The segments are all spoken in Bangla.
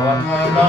Amen. Amen.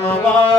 Amen.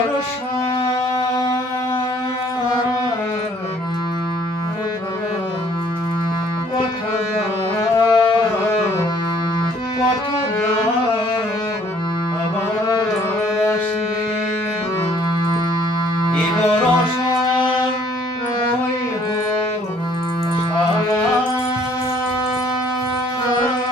ভরসা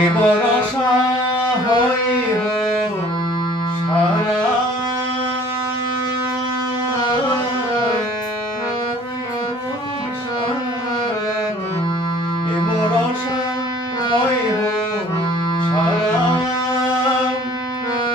এবার আশা হইব সারা। এবার আশা হইব সারা।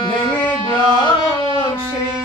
ভেঙে যাক সেই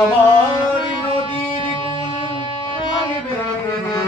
আমার নদীর কুল ভাঙবে।